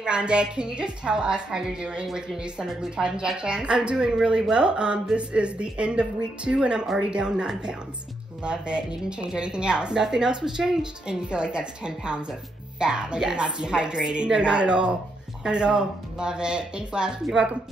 Hey Rhonda, can you just tell us how you're doing with your new semaglutide injections? I'm doing really well. Um, this is the end of week two and I'm already down nine pounds. Love it. And you didn't change anything else? Nothing else was changed. And you feel like that's 10 pounds of fat, like yes. you're not dehydrated. No, not, not at all. Awesome. Not at all. Love it. Thanks, Lash. You're welcome.